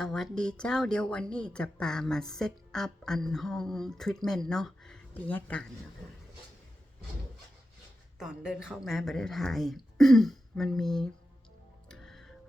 สวัสดีเจ้าเดี๋ยววันนี้จะปามาเซตอัพอันห้องทรีทเมนต์เนาะที่แยกกันตอนเดินเข้ามาประเทศไทย มันมี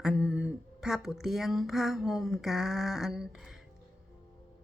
อันผ้าปูเตียง ผ้าห่มกาอัน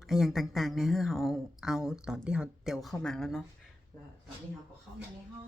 อันอย่างต่างๆเนี่ยคือเขาเอาตอนที่เขาเตียวเข้ามาแล้วเนาะแล้วตอนนี้เขาก็เข้ามาในห้อง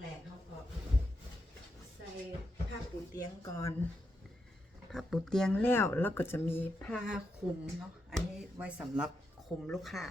แรกเขาก็ใส่ผ้าปูเตียงก่ อนผ้าปูเตียงแล้วแล้วก็จะมีผ้าคลุมเนาะอันนี้ไว้สำหรับคลุมลูกค้า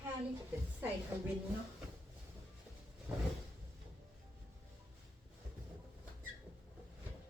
ผ้านี่จะเป็นใส่กระเวนเนาะ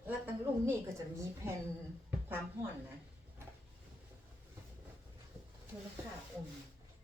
แล้วตั้งลุ่มนี่ก็จะมีแผ่นความห่อนนะ มูลค่าอม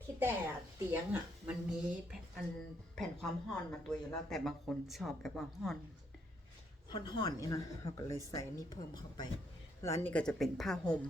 ที่แต่เตียงอะ มันมีแผ่นอันแผ่นความห่อนมาตัวอยู่แล้วแต่บางคนชอบแบบว่าห่อนห่อนห่อนๆนี่นะเขาก็เลยใส่นี่เพิ่มเข้าไป แล้วนี่ก็จะเป็นผ้าห่ม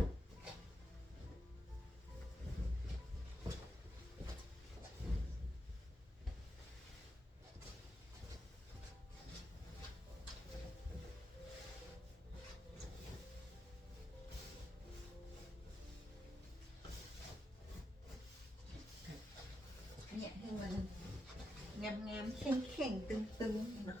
งามๆแข็งๆตึงๆเนาะ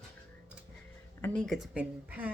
อันนี้ก็จะเป็นผ้า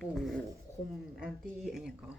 ปูคุมอันที่อะไรอย่างก็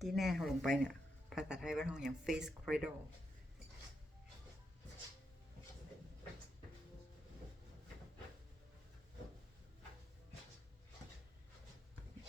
ที่แน่เขาลงไปเนี่ย ภาษาไทยว่าทองอย่าง face cradle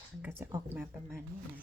มันก็จะออกมาประมาณนี้นะ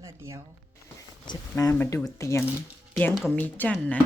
แล้วเดี๋ยวจะมามาดูเตียง เตียงก็มีจั่นนะ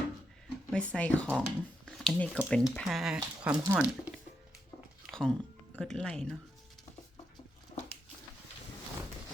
ไว้ใส่ของ อันนี้ก็เป็นผ้าความห่อนของเอิดไหลเนาะ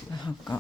แล้วเราก็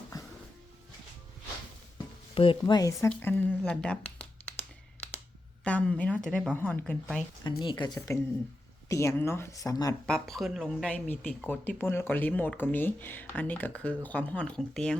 เปิดไว้สักอันระดับต่ำไม่เนาะจะได้บ่ห่อนเกินไป อันนี้ก็จะเป็นเตียงเนาะสามารถปรับขึ้นลงได้มีติดกดที่ปุ่นแล้วก็รีโมทก็มี อันนี้ก็คือความห่อนของเตียง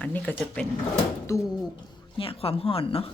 อันนี้ก็จะเป็นตู้ เนี่ยความห่อนเนาะ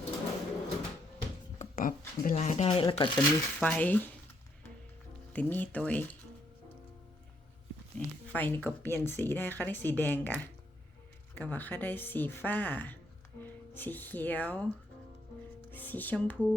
ปรับเวลาได้แล้วก็จะมีไฟตินี่ตัวไฟนี่ก็เปลี่ยนสีได้ค่ะได้สีแดงกะก็ว่าค่ะได้สีฟ้า สีเขียว สีชมพู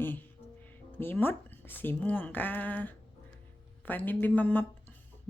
นี่มีมดสีม่วงก็ไฟมิบมิบมับมับ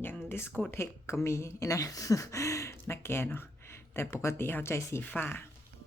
อย่างดิสโกเทคก็มีนะนักแกเนาะ แต่ปกติเขาใจสีฟ้า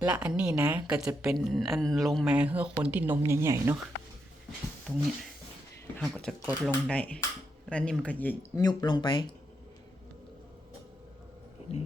และอันนี้นะก็จะเป็นอันลงมาเพื่อคนที่นมใหญ่ๆเนาะตรงเนี้ยเราก็จะกดลงได้ แล้วนี่มันก็จะยุบลงไป นี่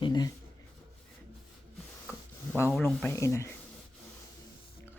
นี่นะเว้าลงไปเองนะ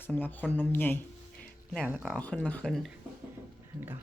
สำหรับคนนมใหญ่ แล้วแล้วก็เอาขึ้นมาขึ้นอันก็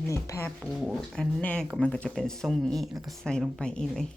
นนี้ผ้าปูอันแรกก็มันก็จะเป็นทรงนี้ แล้วก็ใส่ลงไปอีกเลย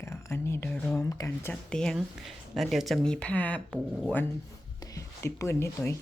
ก็อันนี้โดยรวมการจัดเตียง แล้วเดี๋ยวจะมีผ้าปูอันติปืนนี่ตัวเอง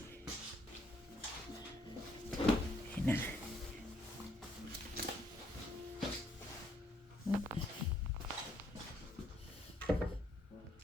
เห็นนะ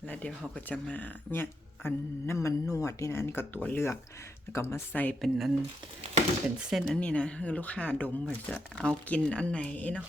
แล้วเดี๋ยวเขาก็จะมาเนี่ย อันน้ำมันนวดนี่นะอันนี้ก็ตัวเลือก แล้วก็มาใส่เป็นอันเป็นเส้นอันนี้นะคือลูกค้าดมว่าจะเอากินอันไหนเนาะ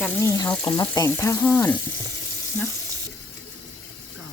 กับนี่เขาก็มาแต่งผ้าห้อนเนาะก็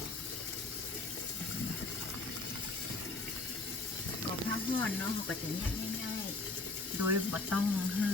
ก็ผ้าห้อนเนาะเขาก็จะเนี่ยง่ายๆ โดยบ่ต้องให้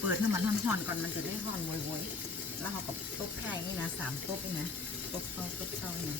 เปิดให้มันห่อนๆก่อนมันจะได้ห่อนไวๆแล้วเขาก็ตบไข่นี่นะสามตบนี่นะตบเข้าตบเข้าเนี่ย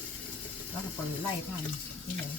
แล้วเขาก็ไล่ผ่านนี่เลย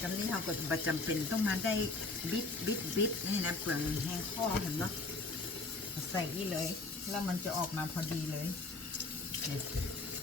จำนี้เขาก็ประจำเป็นต้องมาได้บิดบิดบิดนี่นะเปลืองแห้งข้อเห็นเนาะใส่นี่เลย แล้วมันจะออกมาพอดีเลย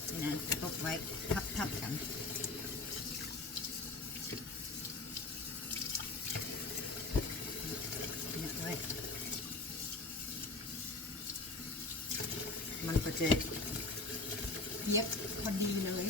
นี่นะตบไว้ทับทับกันมันก็จะ เปียกพอดีเลย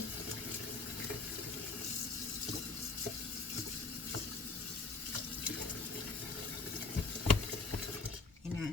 นี่นะ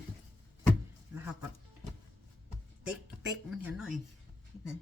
แล้วเขาก็เต็กเต็กมันเห็นหน่อยนี่นะ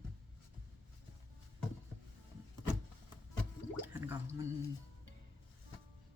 หันก่อนมัน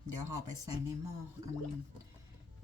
เดี๋ยวเอไปใส่ในหม้ออัน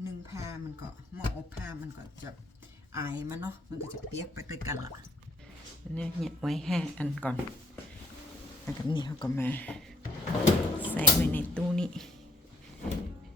นึ่งผ้ามันก็หม้ออบผ้ามันก็จะอายมันเนาะมันก็จะเปียกไปด้วยกันละ เนี่ยเนี่ยไว้แห้อันก่อนแล้วก็นี่เขาก็มา ใส่ไว้ในตู้นี้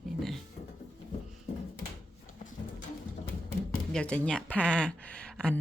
นี่นะเดี๋ยวจะหยะผ้าอัน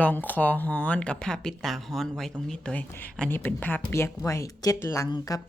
รองคอฮ้อนกับผ้าปิดตาฮ้อนไว้ตรงนี้ตัวเองอันนี้เป็นผ้าเปียกไว้เจ็ดหลังกับ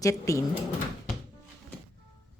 เจ็ดตีน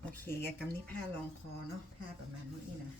โอเคกำนี้ผ้ารองคอเนาะผ้าประมาณนี้นะ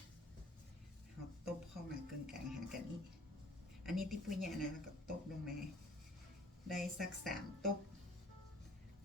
เขาตบเข้ามาเกินกลางหากันนี้ อันนี้ที่ปุ้ยเนี่ยนะก็ตบลงมาได้สักสามตบ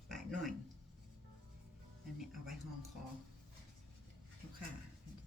ปลายหน่อย อันนี้เอาไว้ห้องคอลูกค่ะ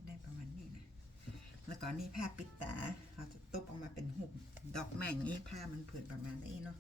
ได้ประมาณนี้นะแล้วก็นี่ผ้าปิดตาเราจะตบออกมาเป็นหุ่มดอกไม้อย่างนี้ผ้ามันผืนประมาณนี้เนาะ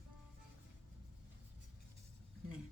นี่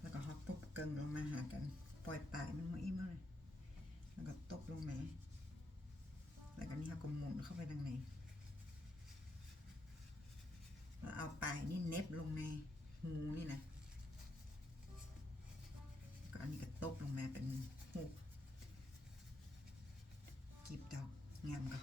แล้วก็เขาตบเกิงลงมาหากัน ปล่อยปลายมันมาอีกมั้งแล้วก็ตบลงมาแล้วก็นี่เขาก็หมุนเข้าไปทางในแล้วเอา ปลายนี่เน็บลงในหูนี่นะก็อันนี้ก็ตบลงมาเป็นหูกีบดอกงามก็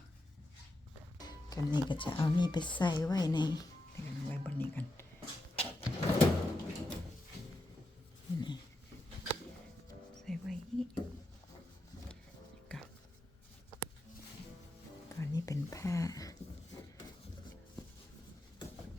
กันนี้ก็จะเอานี่ไปใส่ไว้ใน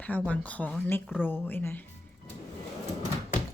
ถ้าวางคอเนกโรไอ้นะ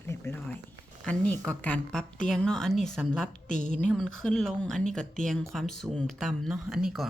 เรียบร้อย อันนี้ก็การปรับเตียงเนาะ อันนี้สำหรับตีเนี่ยมันขึ้นลง อันนี้ก็เตียงความสูงต่ำเนาะ อันนี้ก็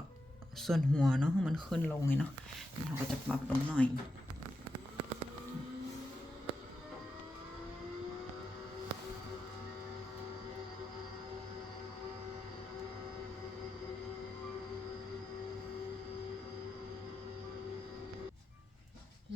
ส่วนหัวเนาะมันขึ้นลงไงเนาะนี่เราก็จะปรับลงหน่อย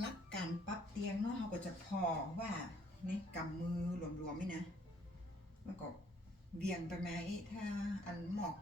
ลักการปรับเตียงเนาะเราก็จะพอว่านี่กำมือหลวมๆไม่นะ แล้วก็เบี่ยงไปไหมถ้าอันหมอก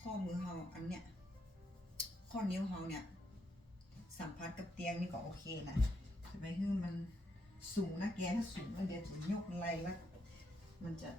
ข้อมือเราอันเนี้ยข้อนิ้วเราเนี่ยสัมผัสกับเตียงนี่ก็โอเคแหละแต่ไปคือมันสูงนะแกถ้าสูงแล้วเดี๋ยวจะยกไหลแล้วมันจะ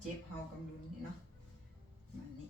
เจ็บเฮากำลุนนี่เนาะมันนี่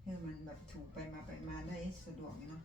เพื่อมันแบบถูกไปมาไปมาได้สะดวกเนาะ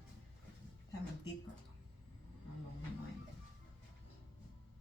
ถ้ามันติดก็เอาลงหน่อย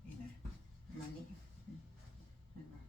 นี่นะมานี่เห็นปะ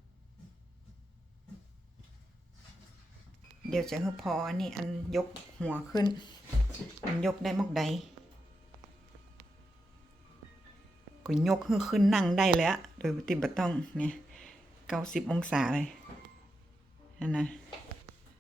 เดี๋ยวจะให้พออันนี้อันยกหัวขึ้นมันยกได้มากใดก็ยกให้ขึ้นนั่งได้เลยอะโดยปฏิบัติต้องเนี่ยเก้าสิบองศาเลยนั่นนะ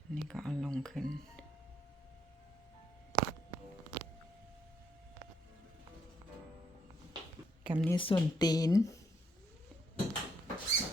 นนี่ก็เอาลงขึ้น กำนี้ส่วนตีน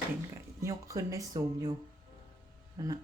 ตีนก็ยกขึ้นได้สูงอยู่นั่นนะ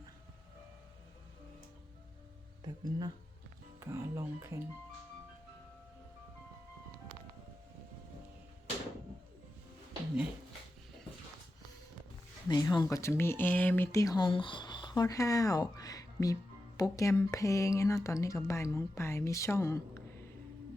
ตึกนะก็เอาลงขึ้นนี่ในห้องก็จะมีแอร์ มีที่ห้องข้อเท้า มีโปรแกรมเพลงเนาะตอนนี้ก็บ่ายมงไปลายมีช่อง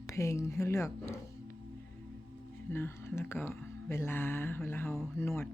เพลงให้เลือก เนาะแล้วก็เวลาเวลาเรานวด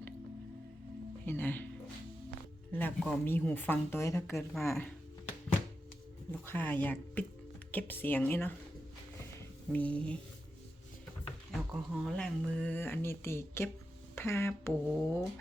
เห็นไหมแล้วก็มีหูฟังตัวถ้าเกิดว่า ลูกค้าอยากปิดเก็บเสียงนี่เนาะมีแอลกอฮอล์ล้างมือ อันนี้ตีเก็บผ้าปู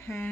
ผ้า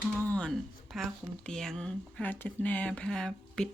ห่อน ผ้าคลุมเตียง ผ้าเช็ดหน้าผ้าปิด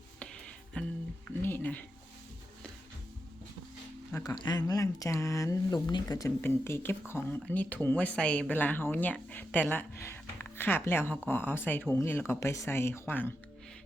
อันนี้นะ แล้วก็อ่างล้างจานหลุมนี่ก็จะเป็นตีเก็บของอันนี้ถุงไว้ใส่เวลาเขาเนี่ย แต่ละขาบแล้วเขาก็เอาใส่ถุงนี่แล้วก็ไปใส่ขวาง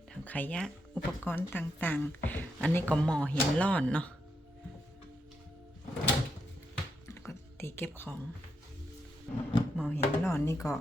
ทางขยะอุปกรณ์ต่างๆ อันนี้ก็หมอหินร่อนเนาะก็ตีเก็บของหมอหินร่อนนี่ก็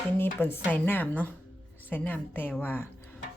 ที่นี่เป็นใส่น้ำเนาะใส่น้ำแต่ว่า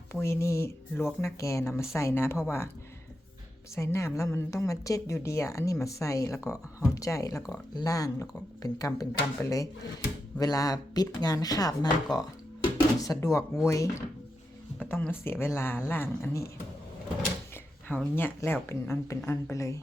ปุยนี่ลวกหน้าแกนะมาใส่นะ เพราะว่า ใส่น้ำแล้วมันต้องมาเจ็ดอยู่ดีอะอันนี้มาใส่แล้วก็หอมใจแล้วก็ล่างแล้วก็เป็นกำเป็นกำไปเลย เวลาปิดงานขาบมาก็สะดวกเว้ยไม่ต้องมาเสียเวลาล่างอันนี้เฮาเนี่ยแล้วเป็นอันเป็นอันไปเลย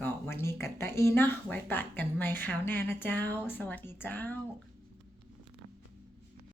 ก็วันนี้กัตตาอีเนาะไว้ปะกันใหม่คราวหน้านะเจ้า สวัสดีเจ้า